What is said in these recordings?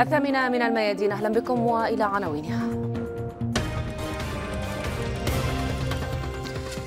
الثامنة من الميادين. أهلا بكم وإلى عناوينها.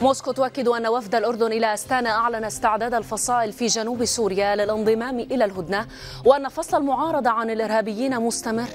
موسكو تؤكد أن وفد الأردن إلى أستانا أعلن استعداد الفصائل في جنوب سوريا للانضمام إلى الهدنة وأن فصل المعارضة عن الإرهابيين مستمر.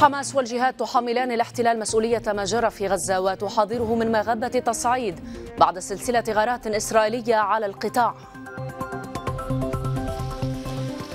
حماس والجهاد تحملان الاحتلال مسؤولية ما جرى في غزة وتحاضره من مغبة تصعيد بعد سلسلة غارات إسرائيلية على القطاع.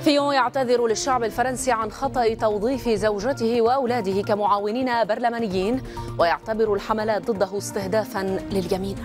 فيون يعتذر للشعب الفرنسي عن خطأ توظيف زوجته وأولاده كمعاونين برلمانيين ويعتبر الحملات ضده استهدافا لليمين.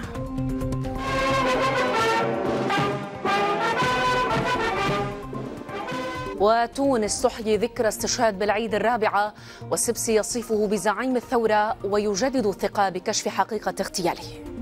وتونس تحيي ذكرى استشهاد بالعيد الرابعة والسبسي يصفه بزعيم الثورة ويجدد الثقة بكشف حقيقة اغتياله.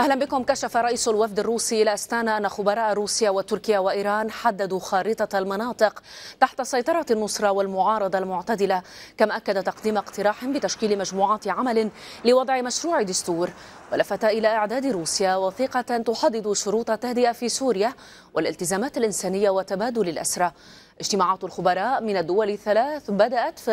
أهلا بكم كشف رئيس الوفد الروسي إلى استانا أن خبراء روسيا وتركيا وإيران حددوا خارطه المناطق تحت سيطرة النصرة والمعارضة المعتدلة كما أكد تقديم اقتراح بتشكيل مجموعات عمل لوضع مشروع دستور. ولفت إلى إعداد روسيا وثيقة تحدد شروط التهدئة في سوريا والالتزامات الإنسانية وتبادل الأسرى. اجتماعات الخبراء من الدول الثلاث بدأت في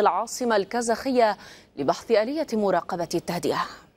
العاصمة الكازاخية لبحث آلية مراقبة التهدئة.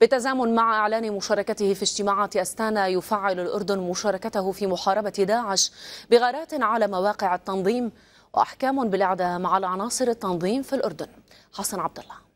بالتزامن مع إعلان مشاركته في اجتماعات أستانا يفعل الأردن مشاركته في محاربة داعش بغارات على مواقع التنظيم وأحكام بالإعدام على عناصر التنظيم في الأردن. حسن عبد الله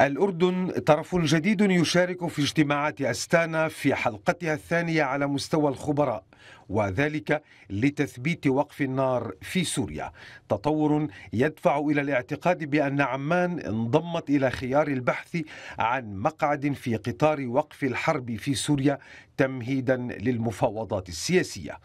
الأردن طرف جديد يشارك في اجتماعات أستانا في حلقتها الثانية على مستوى الخبراء وذلك لتثبيت وقف النار في سوريا. تطور يدفع إلى الاعتقاد بأن عمان انضمت إلى خيار البحث عن مقعد في قطار وقف الحرب في سوريا تمهيدا للمفاوضات السياسية.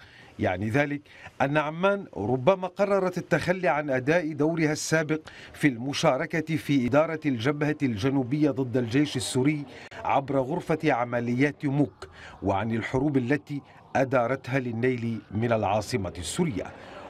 يعني ذلك أن عمان ربما قررت التخلي عن أداء دورها السابق في المشاركة في إدارة الجبهة الجنوبية ضد الجيش السوري عبر غرفة عمليات موك وعن الحروب التي أدارتها للنيل من العاصمة السورية.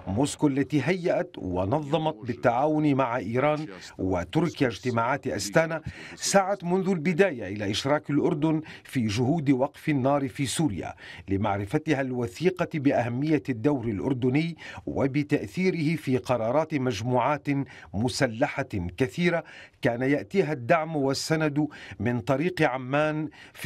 موسكو التي هيأت ونظمت بالتعاون مع إيران وتركيا اجتماعات أستانا سعت منذ البداية إلى إشراك الأردن في جهود وقف النار في سوريا لمعرفتها الوثيقة بأهمية الدور الأردني وبتأثيره في قرارات مجموعات مسلحة كثيرة كان يأتيها الدعم والسند من طريق عمان في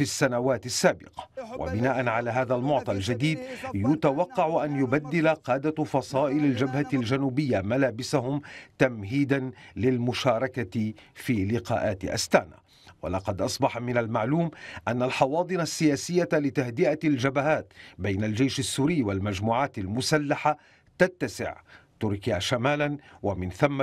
السنوات السابقة. وبناء على هذا المعطى الجديد يتوقع أن يبدل قادة فصائل فصائل الجبهة الجنوبية ملابسهم تمهيدا للمشاركة في لقاءات أستانا. ولقد أصبح من المعلوم أن الحواضن السياسية لتهدئة الجبهات بين الجيش السوري والمجموعات المسلحة تتسع تركيا شمالا ومن ثم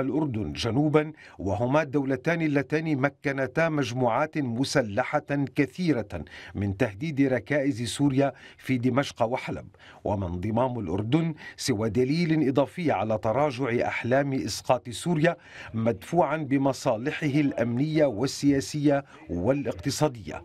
الأردن جنوبا وهما الدولتان اللتان مكنتا مجموعات مسلحة كثيرة من تهديد ركائز سوريا في دمشق وحلب. وما انضمام الأردن سوى دليل إضافي على تراجع أحلام إسقاط سوريا مدفوعا بمصالحه الأمنية والسياسية والاقتصادية.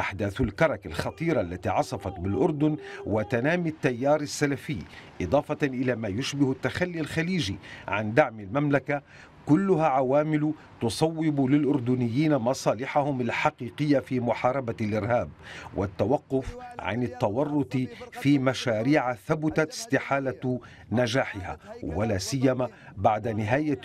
أحداث الكرك الخطيرة التي عصفت بالأردن وتنامي التيار السلفي إضافة إلى ما يشبه التخلي الخليجي عن دعم المملكة. كلها عوامل تصوب للأردنيين مصالحهم الحقيقية في محاربة الإرهاب والتوقف عن التورط في مشاريع ثبتت استحالة نجاحها ولا سيما بعد نهاية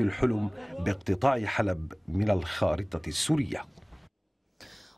الحلم باقتطاع حلب من الخارطة السورية.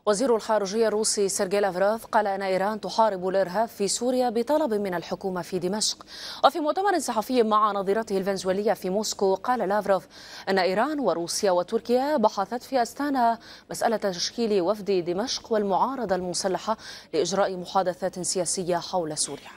وزير الخارجية الروسي سيرجي لافروف قال أن إيران تحارب الإرهاب في سوريا بطلب من الحكومة في دمشق. وفي مؤتمر صحفي مع نظيرته الفنزويلية في موسكو قال لافروف أن إيران وروسيا وتركيا بحثت في أستانا مسألة تشكيل وفد دمشق والمعارضة المسلحة لإجراء محادثات سياسية حول سوريا.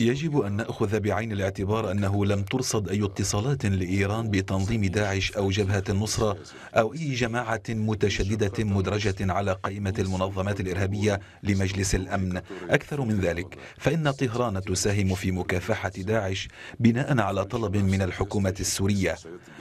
يجب أن نأخذ بعين الاعتبار أنه لم ترصد أي اتصالات لإيران بتنظيم داعش أو جبهة النصرة أو أي جماعة متشددة مدرجة على قائمة المنظمات الإرهابية لمجلس الأمن. أكثر من ذلك فإن طهران تساهم في مكافحة داعش بناء على طلب من الحكومة السورية.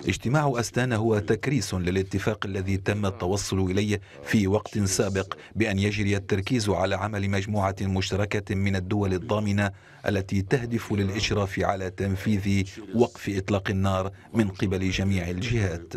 اجتماع أستانا هو تكريس للاتفاق الذي تم التوصل إليه في وقت سابق بأن يجري التركيز على عمل مجموعة مشتركة من الدول الضامنة التي تهدف للإشراف على تنفيذ وقف إطلاق النار من قبل جميع الجهات.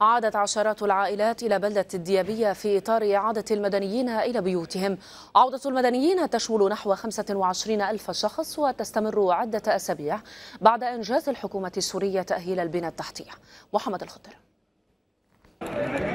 عادت عشرات العائلات إلى بلدة الديابية في إطار إعادة المدنيين إلى بيوتهم. عودة المدنيين تشمل نحو 25 ألف شخص وتستمر عدة أسابيع بعد إنجاز الحكومة السورية تأهيل البنى التحتية. محمد الخضر.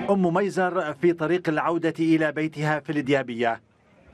أم ميزر في طريق العودة إلى بيتها في الديابية.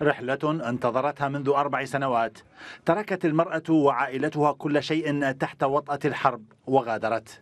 رحلة انتظرتها منذ أربع سنوات. تركت المرأة وعائلتها كل شيء تحت وطأة الحرب وغادرت.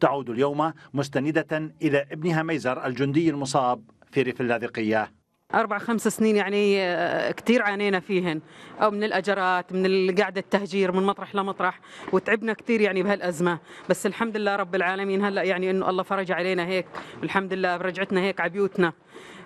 تعود اليوم مستندة إلى ابنها ميزر الجندي المصاب في ريف اللاذقية. أربع خمس سنين يعني آه، كثير عانينا فيهن. أو من الأجرات من القعدة التهجير من مطرح لمطرح. وتعبنا كثير يعني بهالأزمة. بس الحمد لله رب العالمين هلأ يعني إنه الله فرج علينا هيك. الحمد لله برجعتنا هيك على بيوتنا.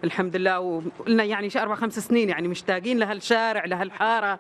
الحمد لله. وقلنا يعني أربع خمس سنين يعني مشتاقين لهالشارع لهالحارة.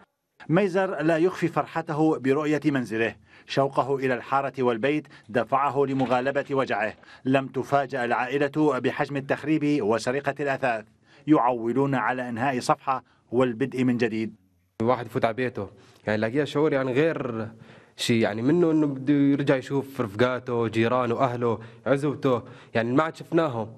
ميزر لا يخفي فرحته برؤية منزله. شوقه إلى الحارة والبيت دفعه لمغالبة وجعه. لم تفاجأ العائلة بحجم التخريب وسرقة الأثاث. يعولون على إنهاء صفحة والبدء من جديد. الواحد يفوت على بيته يعني لاقيها شعور يعني غير شيء يعني منه إنه بده يرجع يشوف رفقاته جيرانه أهله عزوته يعني ما عاد شفناهم.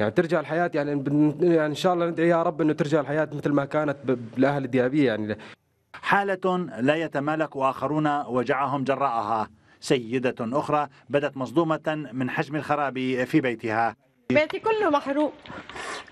يعني ترجع الحياة يعني يعني إن شاء الله ندعي يا رب إنه ترجع الحياة مثل ما كانت بالأهل الديابية يعني. حالة لا يتمالك آخرون وجعهم جراءها. سيدة أخرى بدت مصدومة من حجم الخراب في بيتها. بيتي. كله محروق.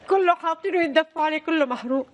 كله حاطينه يدفعوا عليه كله محروق.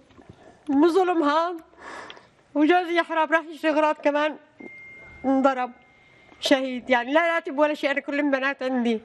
مو ظلم هذا. وجوزي يحرب راح يشتغل كمان. انضرب. شهيد. يعني لا راتب ولا شيء أنا كل البنات عندي.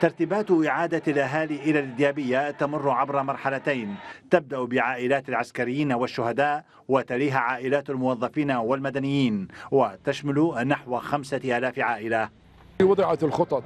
ترتيبات إعادة الأهالي إلى الديابية تمر عبر مرحلتين. تبدأ بعائلات العسكريين والشهداء وتليها عائلات الموظفين والمدنيين. وتشمل نحو خمسة آلاف عائلة. وضعت الخطط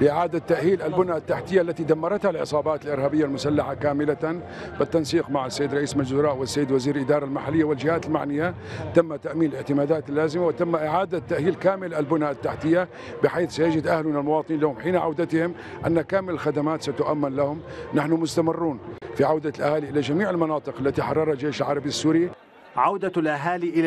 لإعادة تأهيل البنى التحتية التي دمرتها العصابات الإرهابية المسلحة كاملة. بالتنسيق مع السيد رئيس مجلس الوزراء والسيد وزير الإدارة المحلية والجهات المعنية تم تأمين الاعتمادات اللازمة وتم إعادة تأهيل كامل البنى التحتية بحيث سيجد أهلنا المواطنين لهم حين عودتهم أن كامل الخدمات ستؤمن لهم. نحن مستمرون في عودة الأهالي إلى جميع المناطق التي حررها الجيش العربي السوري. عودة الأهالي إلى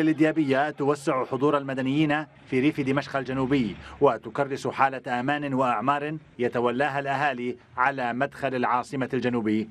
الديابية توسع حضور المدنيين في ريف دمشق الجنوبي وتكرس حالة أمان وأعمار يتولاها الأهالي على مدخل العاصمة الجنوبي.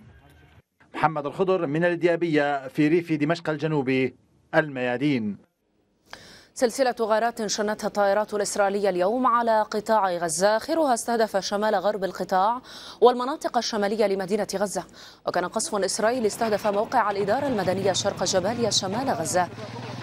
محمد الخضر من الديابية في ريف دمشق الجنوبي الميادين. سلسلة غارات شنتها الطائرات الإسرائيلية اليوم على قطاع غزة. آخرها استهدف شمال غرب القطاع والمناطق الشمالية لمدينة غزة. وكان قصف إسرائيلي استهدف موقع الإدارة المدنية شرق جباليا شمال غزة.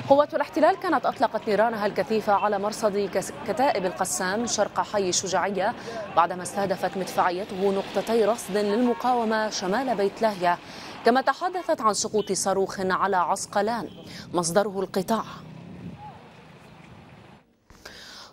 قوات الاحتلال كانت أطلقت نيرانها الكثيفة على مرصد كتائب القسام شرق حي شجاعية بعدما استهدفت مدفعيته نقطتي رصد للمقاومة شمال بيت لاهيا كما تحدثت عن سقوط صاروخ على عسقلان مصدره القطاع.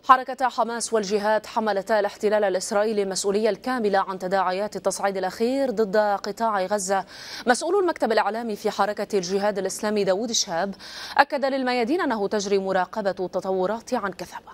حركة حماس والجهاد حملتا الاحتلال الإسرائيلي المسؤولية الكاملة عن تداعيات التصعيد الأخير ضد قطاع غزة. مسؤول المكتب الإعلامي في حركة الجهاد الإسلامي داود شهاب أكد للميادين أنه تجري مراقبة التطورات عن كثبة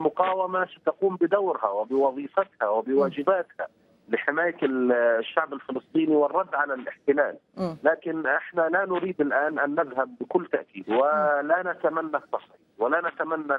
المقاومة ستقوم بدورها وبوظيفتها وبواجباتها. لحماية الشعب الفلسطيني والرد على الاحتلال. لكن إحنا لا نريد الآن أن نذهب بكل تأكيد ولا نتمنى التصعيد ولا نتمنى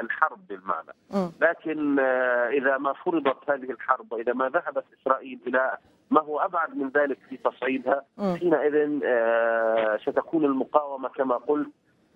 الحرب بالمعنى. لكن آه، إذا ما فرضت هذه الحرب وإذا ما ذهبت إسرائيل إلى ما هو أبعد من ذلك في تصعيدها حينئذ آه، ستكون المقاومة كما قلت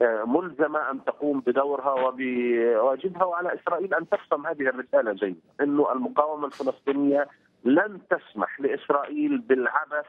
آه، ملزمة أن تقوم بدورها وبواجبها وعلى إسرائيل أن تفهم هذه الرسالة جيدا. إنه المقاومة الفلسطينية لن تسمح لإسرائيل بالعبث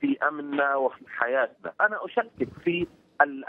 في أمننا وفي حياتنا، أنا أشكك في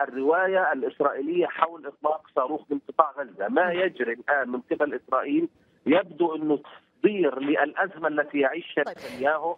الرواية الإسرائيلية حول إطلاق صاروخ من قطاع غزة، ما يجري الآن من قبل إسرائيل يبدو إنه تصدير للأزمة التي يعيشها طيب. نتنياهو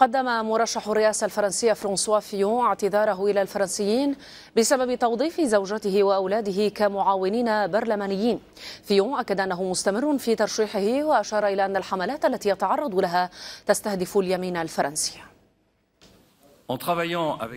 قدم مرشح الرئاسة الفرنسية فرانسوا فيون اعتذاره إلى الفرنسيين بسبب توظيف زوجته وأولاده كمعاونين برلمانيين. فيون أكد أنه مستمر في ترشيحه وأشار إلى أن الحملات التي يتعرض لها تستهدف اليمين الفرنسي.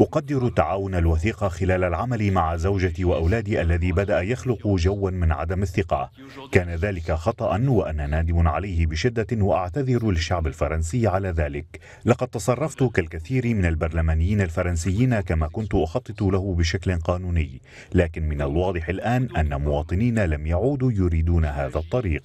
أقدر التعاون الوثيق خلال العمل مع زوجتي وأولادي الذي بدأ يخلق جوا من عدم الثقة. كان ذلك خطأ وأنا نادم عليه بشدة وأعتذر للشعب الفرنسي على ذلك. لقد تصرفت كالكثير من البرلمانيين الفرنسيين كما كنت أخطط له بشكل قانوني. لكن من الواضح الآن أن مواطنين لم يعودوا يريدون هذا الطريق.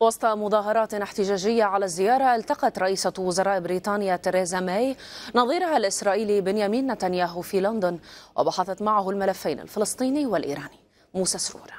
وسط مظاهرات احتجاجية على الزيارة التقت رئيسة وزراء بريطانيا تريزا ماي نظيرها الإسرائيلي بنيامين نتنياهو في لندن وبحثت معه الملفين الفلسطيني والإيراني. موسى سرور.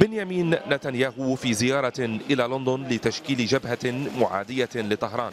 بنيامين نتنياهو في زيارة إلى لندن لتشكيل جبهة معادية لطهران.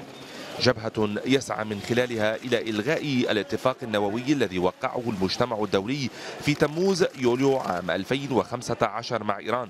جبهة يسعى من خلالها إلى إلغاء الاتفاق النووي الذي وقعه المجتمع الدولي في تموز يوليو عام 2015 مع إيران.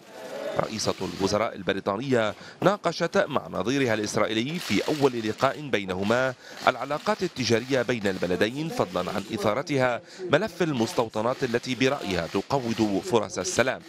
رئيسة الوزراء البريطانية ناقشت مع نظيرها الإسرائيلي في أول لقاء بينهما العلاقات التجارية بين البلدين فضلا عن إثارتها ملف المستوطنات التي برأيها تقوض فرص السلام.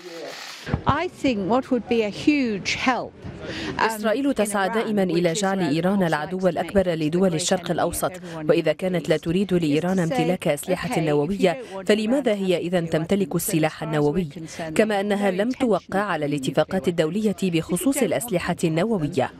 إسرائيل تسعى دائما إلى جعل إيران العدو الأكبر لدول الشرق الأوسط. وإذا كانت لا تريد لإيران امتلاك أسلحة نووية فلماذا هي إذا تمتلك السلاح النووي؟ كما أنها لم توقع على الاتفاقات الدولية بخصوص الأسلحة النووية.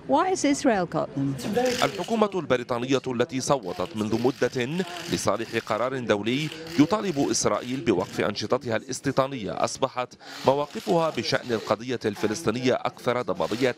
الحكومة البريطانية التي صوتت منذ مدة لصالح قرار دولي يطالب إسرائيل بوقف أنشطتها الاستيطانية. أصبحت مواقفها بشأن القضية الفلسطينية أكثر ضبابية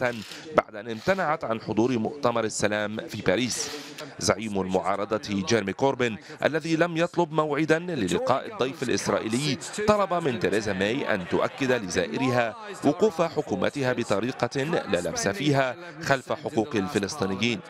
بعد أن امتنعت عن حضور مؤتمر السلام في باريس. زعيم المعارضة جيرمي كوربن الذي لم يطلب موعدا للقاء الضيف الإسرائيلي طلب من تيريزا ماي أن تؤكد لزائرها وقوف حكومتها بطريقة لا لبس فيها خلف حقوق الفلسطينيين.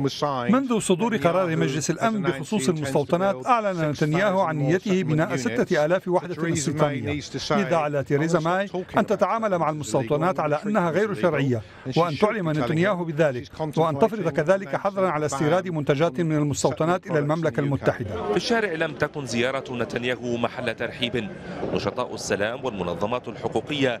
منذ صدور قرار مجلس الأمن بخصوص المستوطنات أعلن نتنياهو عن نيته بناء ستة آلاف وحدة استيطانية لذا على تيريزا ماي أن تتعامل مع المستوطنات على أنها غير شرعية. وأن تعلم نتنياهو بذلك. وأن تفرض كذلك حظرا على استيراد منتجات من المستوطنات إلى المملكة المتحدة. في الشارع لم تكن زيارة نتنياهو محل ترحيب. نشطاء السلام والمنظمات الحقوقية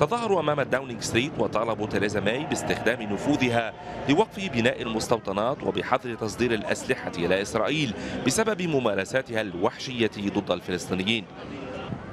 تظاهروا أمام الداونينغ ستريت وطالبوا تيريزا ماي باستخدام نفوذها لوقف بناء المستوطنات وبحظر تصدير الأسلحة إلى إسرائيل بسبب ممارساتها الوحشية ضد الفلسطينيين.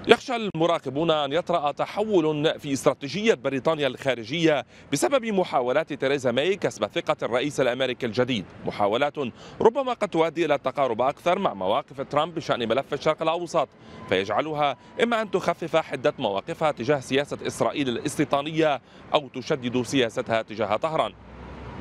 يخشى المراقبون أن يطرأ تحول في استراتيجية بريطانيا الخارجية بسبب محاولات تيريزا ماي كسب ثقة الرئيس الأمريكي الجديد. محاولات ربما قد تؤدي إلى التقارب أكثر مع مواقف ترامب بشأن ملف الشرق الأوسط فيجعلها إما أن تخفف حدة مواقفها تجاه سياسة إسرائيل الاستيطانية أو تشدد سياستها تجاه طهران.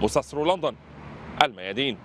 مستصر لندن الميادين.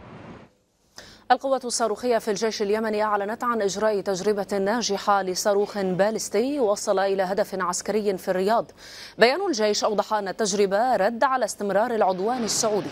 القوات الصاروخية في الجيش اليمني أعلنت عن إجراء تجربة ناجحة لصاروخ باليستي وصل إلى هدف عسكري في الرياض. بيان الجيش أوضح أن التجربة رد على استمرار العدوان السعودي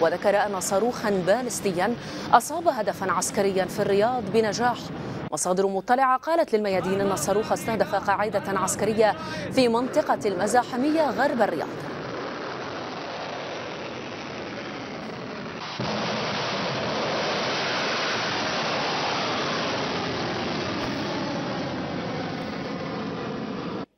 وذكر أن صاروخا باليستيا أصاب هدفا عسكريا في الرياض بنجاح. مصادر مطلعة قالت للميادين أن الصاروخ استهدف قاعدة عسكرية في منطقة المزاحمية غرب الرياض.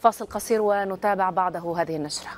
فاصل قصير ونتابع بعده هذه النشرة.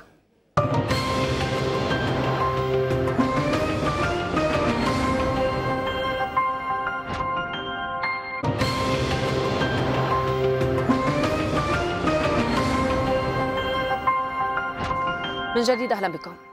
من جديد أهلا بكم.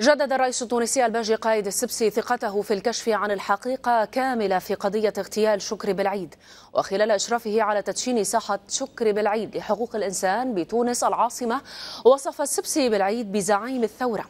جدد الرئيس التونسي الباجي قايد السبسي ثقته في الكشف عن الحقيقة كاملة في قضية اغتيال شكري بالعيد. وخلال إشرافه على تدشين ساحة شكري بالعيد لحقوق الإنسان بتونس العاصمة وصف السبسي بالعيد بزعيم الثورة.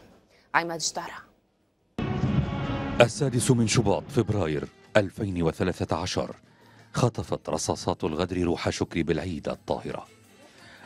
عماد جدارة السادس من شباط فبراير 2013 خطفت رصاصات الغدر روح شكري بالعيد الطاهرة.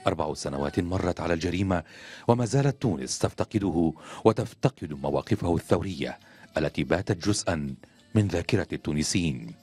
أربع سنوات مرت على الجريمة وما زالت تونس تفتقده وتفتقد مواقفه الثورية التي باتت جزءا من ذاكرة التونسيين.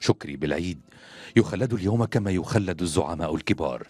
شكري بالعيد. يخلد اليوم كما يخلد الزعماء الكبار.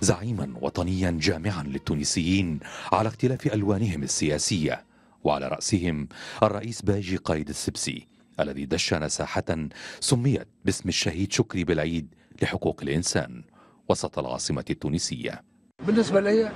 زعيما وطنيا جامعا للتونسيين على اختلاف ألوانهم السياسية. وعلى رأسهم الرئيس باجي قايد السبسي الذي دشن ساحة سميت باسم الشهيد شكري بالعيد لحقوق الإنسان. وسط العاصمة التونسية. بالنسبة لي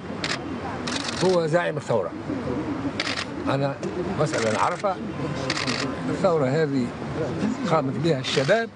هو زعيم الثورة. أنا مثلا عرفة الثورة هذه قامت بها الشباب.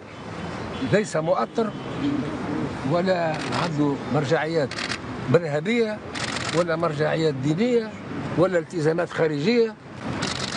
ليس مؤطر ولا عنده مرجعيات برهبية ولا مرجعيات دينية ولا التزامات خارجية.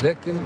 لكن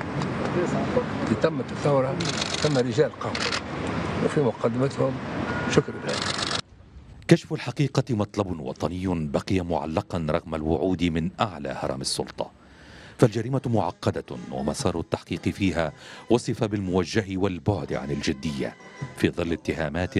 تمت الثورة ثم رجال قوم. وفي مقدمتهم شكر الله. كشف الحقيقة مطلب وطني بقي معلقا رغم الوعود من أعلى هرم السلطة. فالجريمة معقدة ومسار التحقيق فيها وصف بالموجه والبعد عن الجدية في ظل اتهامات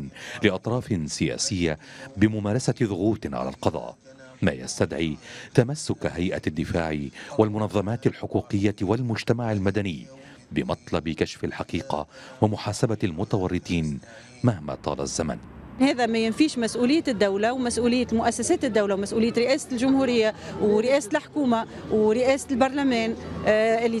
لأطراف سياسية بممارسة ضغوط على القضاء ما يستدعي تمسك هيئة الدفاع والمنظمات الحقوقية والمجتمع المدني بمطلب كشف الحقيقة ومحاسبة المتورطين مهما طال الزمن. هذا ما ينفيش مسؤولية الدولة ومسؤولية مؤسسات الدولة ومسؤولية رئاسة الجمهورية ورئاسة الحكومة ورئاسة البرلمان آه، اللي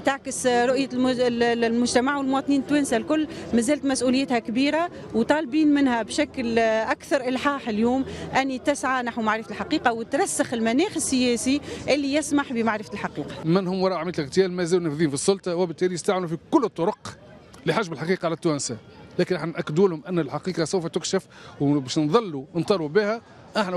تعكس رؤية المجتمع والمواطنين التوانسة الكل. مازالت مسؤوليتها كبيرة وطالبين منها بشكل أكثر إلحاح اليوم أن تسعى نحو معرفة الحقيقة وترسخ المناخ السياسي اللي يسمح بمعرفة الحقيقة. من هم وراء عملية الاغتيال ما زالوا نافذين في السلطة وبالتالي يستعملوا في كل الطرق لحجب الحقيقة على التوانسة. لكن إحنا ناكدوا لهم أن الحقيقة سوف تكشف وباش نظلوا نطروا بها. أحنا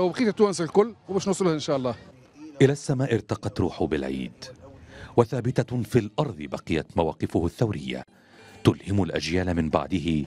وبقيه التوانسه الكل وباش نوصلها إن شاء الله. إلى السماء ارتقت روح بالعيد وثابتة في الأرض بقيت مواقفه الثورية. تلهم الأجيال من بعده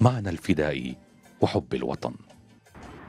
معنى الفداء وحب الوطن.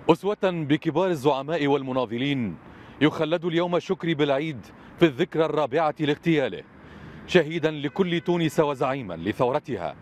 أسوة بكبار الزعماء والمناضلين يخلد اليوم شكري بالعيد في الذكرى الرابعة لاغتياله شهيدا لكل تونس وزعيما لثورتها.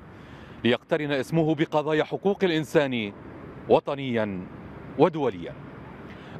ليقترن اسمه بقضايا حقوق الإنسان وطنيا ودوليا.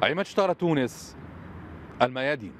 عماد شطارة تونس الميادين.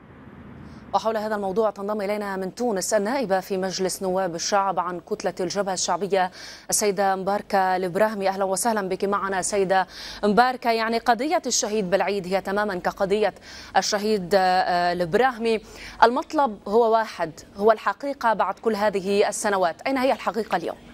وحول هذا الموضوع تنضم إلينا من تونس النائبة في مجلس نواب الشعب عن كتلة الجبهة الشعبية السيدة مباركة البراهمي أهلا وسهلا بك معنا سيدة مباركة. يعني قضية الشهيد بالعيد هي تماما كقضية الشهيد آه، البراهمي المطلب هو واحد هو الحقيقة بعد كل هذه السنوات. أين هي الحقيقة اليوم؟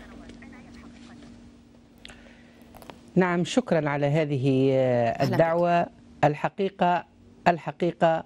نعم شكرا على هذه آه، الدعوة. الحقيقة الحقيقة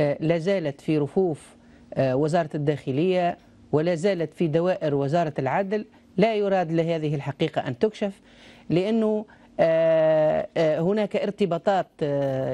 آه، لا زالت في رفوف آه، وزارة الداخلية ولا زالت في دوائر وزارة العدل. لا يراد لهذه الحقيقة أن تكشف لأنه هناك ارتباطات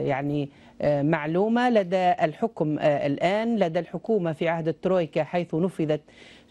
يعني معلومة لدى الحكم الآن لدى الحكومة في عهد الترويكا حيث نفذت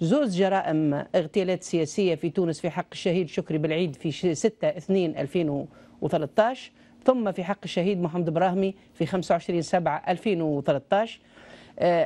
زوز جرائم اغتيالات سياسية في تونس في حق الشهيد شكري بالعيد في 6 2 2013 ثم في حق الشهيد محمد براهمي في 25 7 2013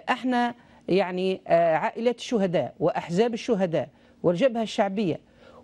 إحنا يعني آه، عائلات الشهداء وأحزاب الشهداء والجبهة الشعبية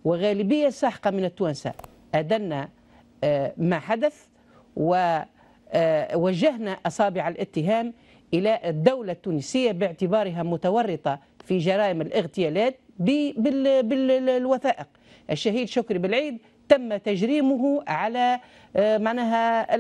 وغالبية ساحقة من التوانسة. ادنا آه، ما حدث ووجهنا آه، أصابع الاتهام إلى الدولة التونسية باعتبارها متورطة في جرائم الاغتيالات بالوثائق. الشهيد شكري بالعيد تم تجريمه على آه، معناها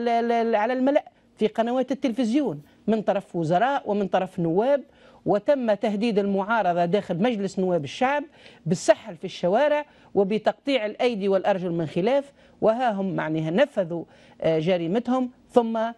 على الملأ في قنوات التلفزيون من طرف وزراء ومن طرف نواب. وتم تهديد المعارضة داخل مجلس نواب الشعب بالسحل في الشوارع وبتقطيع الأيدي والأرجل من خلاف. وها هم معناها نفذوا آه، جريمتهم. ثم آه،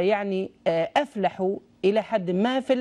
يعني أفلحوا إلى حد ما في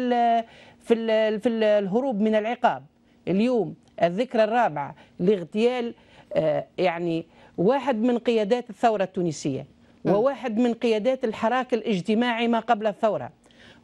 في في الهروب من العقاب. اليوم الذكرى الرابعة لاغتيال آه، يعني واحد من قيادات الثورة التونسية وواحد من قيادات الحراك الاجتماعي ما قبل الثورة.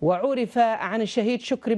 وعرف عن الشهيد شكري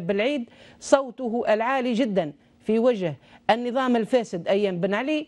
بالعيد صوته العالي جدا في وجه النظام الفاسد أيام بن علي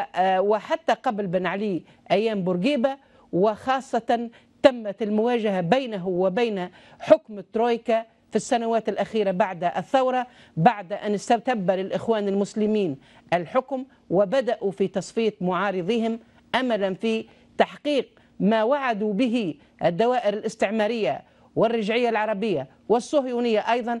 آه، وحتى قبل بن علي أيام بورقيبة. وخاصة تمت المواجهة بينه وبين حكم الترويكا في السنوات الأخيرة بعد الثورة بعد أن استتب للإخوان المسلمين الحكم وبدأوا في تصفية معارضيهم أملا في تحقيق ما وعدوا به الدوائر الاستعمارية والرجعية العربية والصهيونية أيضا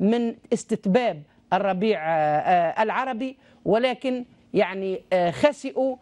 من استتباب الربيع آه، العربي. ولكن يعني آه، خسئوا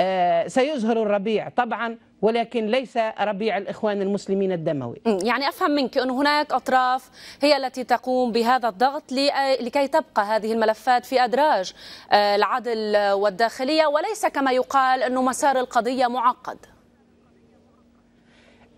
آه، سيزهر الربيع طبعا ولكن ليس ربيع الإخوان المسلمين الدموي. يعني أفهم منك أن هناك أطراف هي التي تقوم بهذا الضغط لكي تبقى هذه الملفات في أدراج آه، العدل والداخلية وليس كما يقال أنه مسار القضية معقد.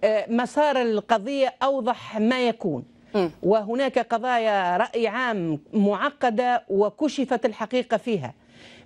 آه، مسار القضية أوضح ما يكون. وهناك قضايا رأي عام معقدة وكشفت الحقيقة فيها.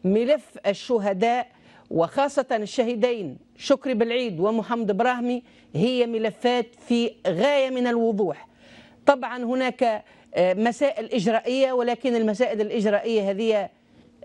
ملف الشهداء وخاصة الشهيدين شكري بالعيد ومحمد إبراهيمي هي ملفات في غاية من الوضوح طبعا هناك آه، مسائل إجرائية ولكن المسائل الإجرائية هذه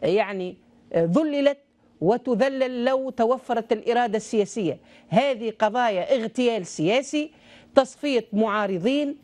يعني آه، ذللت وتذلل لو توفرت الإرادة السياسية هذه قضايا اغتيال سياسي تصفية معارضين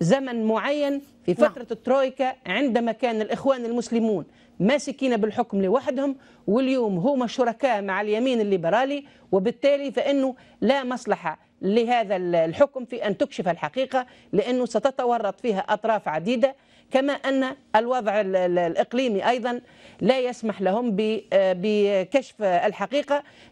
زمن معين في فترة نعم. الترويكا عندما كان الإخوان المسلمون ماسكين بالحكم لوحدهم واليوم هم شركاء مع اليمين الليبرالي وبالتالي فإنه لا مصلحة لهذا الحكم في أن تكشف الحقيقة لأنه ستتورط فيها أطراف عديدة كما أن الوضع الإقليمي أيضا لا يسمح لهم بكشف الحقيقة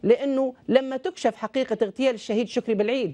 لأنه لما تكشف حقيقة اغتيال الشهيد شكري بالعيد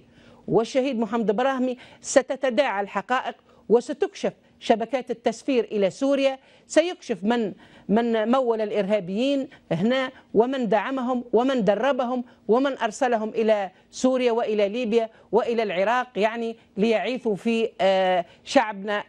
والشهيد محمد براهمي ستتداعى الحقائق وستكشف شبكات التسفير إلى سوريا سيكشف من من مول الإرهابيين هنا ومن دعمهم ومن دربهم ومن أرسلهم إلى سوريا وإلى ليبيا وإلى العراق يعني ليعيثوا في آه، شعبنا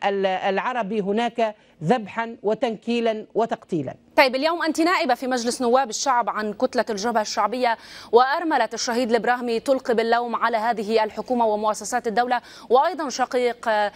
العربي هناك ذبحا وتنكيلا وتقتيلا. طيب اليوم أنت نائبة في مجلس نواب الشعب عن كتلة الجبهة الشعبية وأرملة الشهيد الإبراهيمي تلقي باللوم على هذه الحكومة ومؤسسات الدولة وأيضا شقيق آه،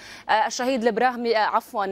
الشهيد الإبراهيمي آه، عفوا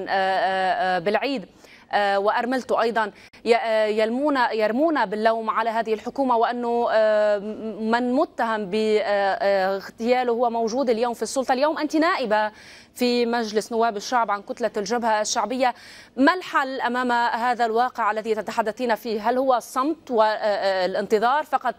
بالعيد. آه، وأرملته أيضا آه، يلمون يرمون باللوم على هذه الحكومة وأنه آه، من متهم باغتياله هو موجود اليوم في السلطة. اليوم أنت نائبة في مجلس نواب الشعب عن كتلة الجبهة الشعبية. ما الحل أمام هذا الواقع الذي تتحدثين فيه؟ هل هو الصمت والانتظار فقط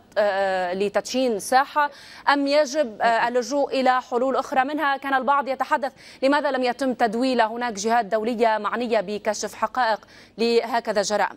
لتدشين ساحة أم يجب اللجوء إلى حلول أخرى منها؟ كان البعض يتحدث لماذا لم يتم تدويل هناك جهات دولية معنية بكشف حقائق لهكذا جرائم.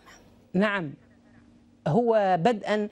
نعم. هو بدءا آه، آه،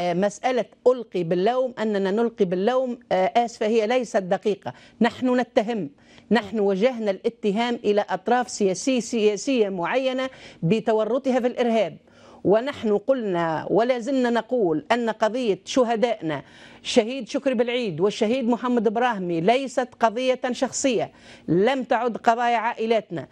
مسألة ألقي باللوم أننا نلقي باللوم آه، آسفة هي ليست دقيقة. نحن نتهم. نحن وجهنا الاتهام إلى أطراف سياسية سياسية معينة بتورطها في الإرهاب. ونحن قلنا ولا زلنا نقول أن قضية شهدائنا شهيد شكري بالعيد والشهيد محمد إبراهيمي ليست قضية شخصية لم تعد قضايا عائلاتنا.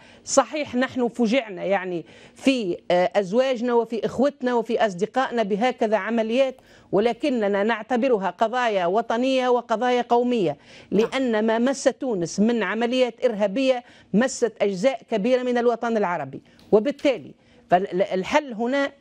صحيح نحن فجعنا يعني في آه، أزواجنا وفي إخوتنا وفي أصدقائنا بهكذا عمليات ولكننا نعتبرها قضايا وطنية وقضايا قومية لأن ما مس تونس من عمليات إرهابية مست أجزاء كبيرة من الوطن العربي. وبالتالي فالحل هنا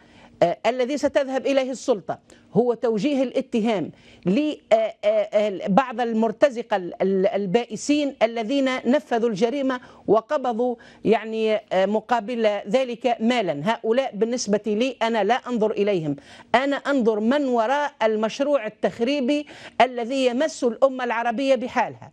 الذي ستذهب إليه السلطة هو توجيه الاتهام لبعض آه، آه، المرتزقة البائسين الذين نفذوا الجريمة وقبضوا يعني مقابل ذلك مالا. هؤلاء بالنسبة لي أنا لا أنظر إليهم. أنا أنظر من وراء المشروع التخريبي الذي يمس الأمة العربية بحالها.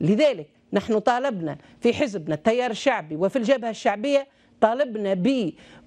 لذلك نحن طالبنا في حزبنا التيار الشعبي وفي الجبهة الشعبية طالبنا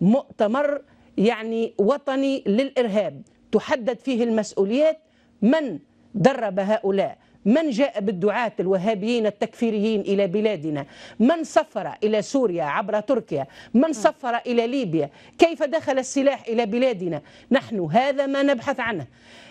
بمؤتمر يعني وطني للإرهاب تحدد فيه المسؤوليات من درب هؤلاء من جاء بالدعاة الوهابيين التكفيريين إلى بلادنا من سفر إلى سوريا عبر تركيا من سفر إلى ليبيا كيف دخل السلاح إلى بلادنا نحن هذا ما نبحث عنه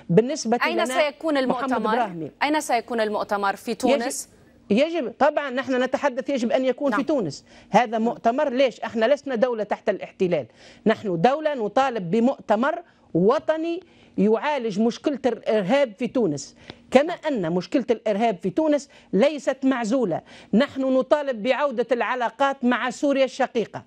بالنسبة أين لنا سيكون المؤتمر؟ أين سيكون المؤتمر في تونس؟ يجب طبعا نحن نتحدث يجب أن يكون نعم. في تونس. هذا مؤتمر ليش؟ إحنا لسنا دولة تحت الاحتلال. نحن دولة نطالب بمؤتمر وطني يعالج مشكلة الإرهاب في تونس. كما أن مشكلة الإرهاب في تونس ليست معزولة. نحن نطالب بعودة العلاقات مع سوريا الشقيقة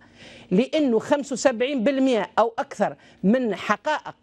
لأنه 75% أو أكثر من حقائق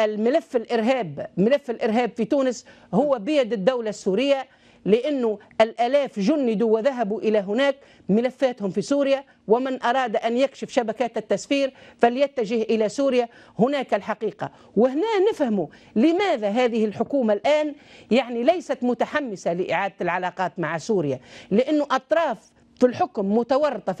الملف الإرهاب ملف الإرهاب في تونس هو بيد الدولة السورية. لأنه الألاف جندوا وذهبوا إلى هناك ملفاتهم في سوريا ومن أراد أن يكشف شبكات التسفير فليتجه إلى سوريا. هناك الحقيقة. وهنا نفهم لماذا هذه الحكومة الآن يعني ليست متحمسة لإعادة العلاقات مع سوريا. لأنه أطراف في الحكم متورطة في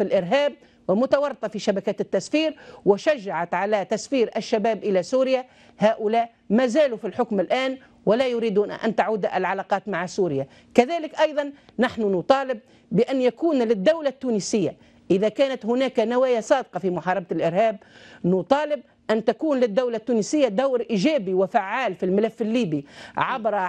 الإرهاب ومتورطة في شبكات التسفير وشجعت على تسفير الشباب إلى سوريا. هؤلاء ما زالوا في الحكم الآن ولا يريدون أن تعود العلاقات مع سوريا. كذلك أيضا نحن نطالب بأن يكون للدولة التونسية إذا كانت هناك نوايا صادقة في محاربة الإرهاب نطالب أن تكون للدولة التونسية دور إيجابي وفعال في الملف الليبي عبر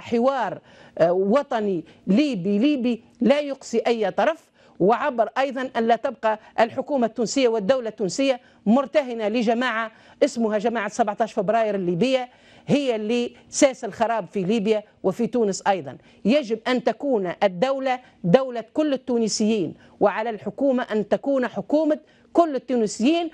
حوار آه، وطني ليبي. ليبي لا يقصي أي طرف وعبر أيضا أن لا تبقى الحكومة التونسية والدولة التونسية مرتهنة لجماعة اسمها جماعة 17 فبراير الليبية هي اللي ساس الخراب في ليبيا وفي تونس أيضا يجب أن تكون الدولة دولة كل التونسيين وعلى الحكومة أن تكون حكومة كل التونسيين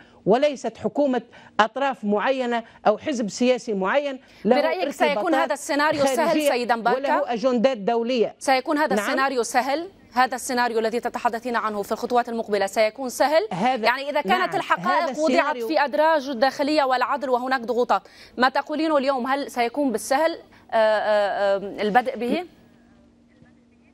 وليست حكومة أطراف معينة أو حزب سياسي معين برأيك سيكون هذا السيناريو سهل سيدا باركا؟ وله أجندات دولية سيكون هذا نعم؟ السيناريو سهل؟ هذا السيناريو الذي تتحدثين عنه في الخطوات المقبلة سيكون سهل. هذا يعني إذا كانت نعم الحقائق وضعت في أدراج الداخلية والعدل وهناك ضغوطات ما تقولينه اليوم هل سيكون بالسهل؟ آه، آه، آه، البدء به؟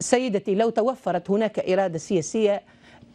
سيدتي لو توفرت هناك إرادة سياسية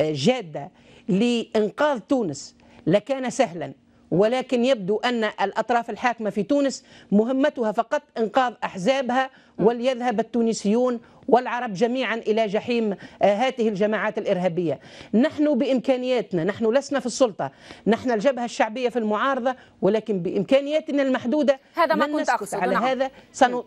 جادة لإنقاذ تونس لكان سهلا. ولكن يبدو أن الأطراف الحاكمة في تونس مهمتها فقط إنقاذ أحزابها وليذهب التونسيون والعرب جميعا إلى جحيم آه، هذه الجماعات الإرهابية. نحن بإمكانياتنا نحن لسنا في السلطة نحن الجبهة الشعبية في المعارضة ولكن بإمكانياتنا المحدودة هذا ما كنت أقصد. على نعم. هذا. سن...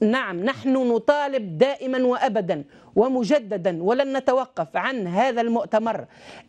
نعم نحن نطالب دائما وابدا ومجددا ولن نتوقف عن هذا المؤتمر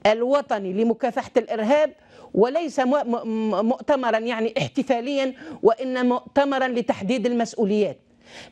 الوطني لمكافحة الإرهاب. وليس مؤتمرا يعني احتفاليا وإن مؤتمرا لتحديد المسؤوليات.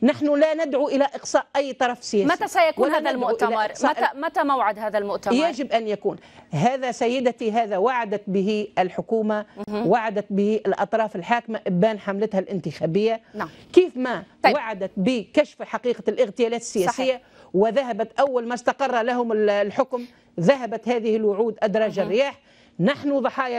نحن لا ندعو إلى إقصاء أي طرف سياسي. متى سيكون هذا المؤتمر؟ متى متى موعد هذا المؤتمر؟ يجب أن يكون. هذا سيدتي هذا وعدت به الحكومة وعدت به الأطراف الحاكمة إبان حملتها الانتخابية. نعم. كيف ما طيب. وعدت بكشف حقيقة الاغتيالات السياسية صحيح. وذهبت أول ما استقر لهم الحكم ذهبت هذه الوعود أدراج الرياح. نحن ضحايا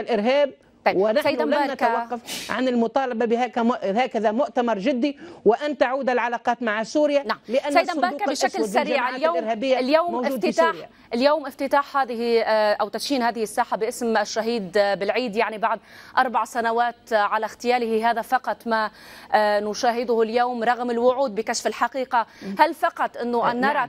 الإرهاب طيب. ونحن لن نتوقف عن المطالبة بهكذا مؤتمر جدي وأن تعود العلاقات مع سوريا نعم. لأن سيدا باركا بشكل سريع اليوم اليوم افتتاح اليوم افتتاح هذه آه، أو تدشين هذه الساحة باسم الشهيد بالعيد يعني بعد أربع سنوات على اغتياله هذا فقط ما آه، نشاهده اليوم رغم الوعود بكشف الحقيقة هل فقط أنه أن نرى نعم.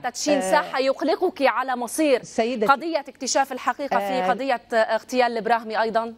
تدشين آه، ساحة يقلقك على مصير قضية اكتشاف الحقيقة في قضية اغتيال البراهمي أيضا؟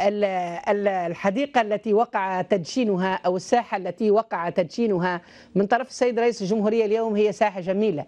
الحديقة التي وقع تدشينها أو الساحة التي وقع تدشينها من طرف السيد رئيس الجمهورية اليوم هي ساحة جميلة.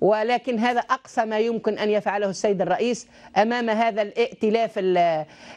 ولكن هذا أقصى ما يمكن أن يفعله السيد الرئيس أمام هذا الائتلاف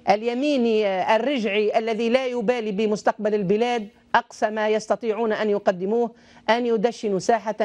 اليميني الرجعي الذي لا يبالي بمستقبل البلاد. أقصى ما يستطيعون أن يقدموه أن يدشنوا ساحة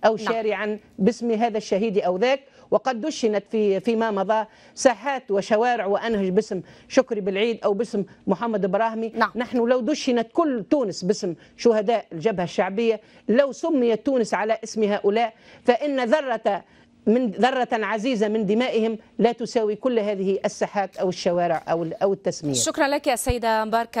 أو نعم. شارعا باسم هذا الشهيد أو ذاك وقد دشنت في فيما مضى ساحات وشوارع وأنهج باسم شكري بالعيد أو باسم محمد البراهمي نعم. نحن لو دشنت كل تونس باسم شهداء الجبهة الشعبية لو سميت تونس على اسم هؤلاء فإن ذرة من ذرة عزيزة من دمائهم لا تساوي كل هذه الساحات أو الشوارع أو أو التسمية. شكرا لك يا سيدة مباركة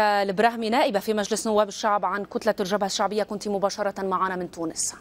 البراهمي نائبة في مجلس نواب الشعب عن كتلة الجبهة الشعبية. كنت مباشرة معنا من تونس.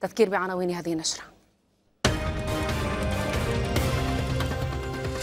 تذكير بعناوين هذه النشرة.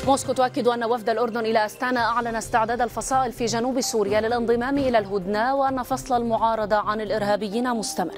موسكو تؤكد أن وفد الأردن إلى أستانا أعلن استعداد الفصائل في جنوب سوريا للانضمام إلى الهدنة وأن فصل المعارضة عن الإرهابيين مستمر.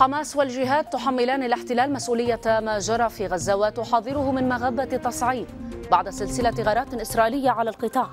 حماس والجهاد تحملان الاحتلال مسؤولية ما جرى في غزة وتحاضره من مغبة تصعيد بعد سلسلة غارات إسرائيلية على القطاع.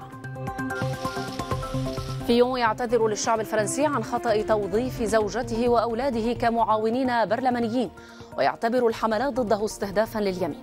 فيون يعتذر للشعب الفرنسي عن خطأ توظيف زوجته وأولاده كمعاونين برلمانيين ويعتبر الحملات ضده استهدافا لليمين.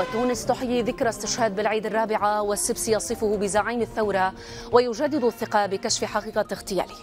وتونس تحيي ذكرى استشهاد بالعيد الرابعة والسبسي يصفه بزعيم الثورة ويجدد الثقة بكشف حقيقة اغتياله.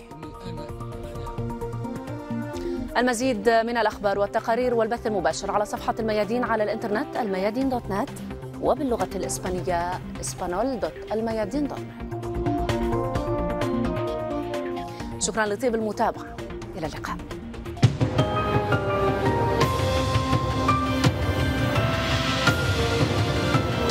المزيد من الأخبار والتقارير والبث المباشر على صفحة الميادين على الإنترنت الميادين دوت نت وباللغة الإسبانية إسبانول دوت الميادين دوت نت. شكرا لطيب المتابعة. إلى اللقاء.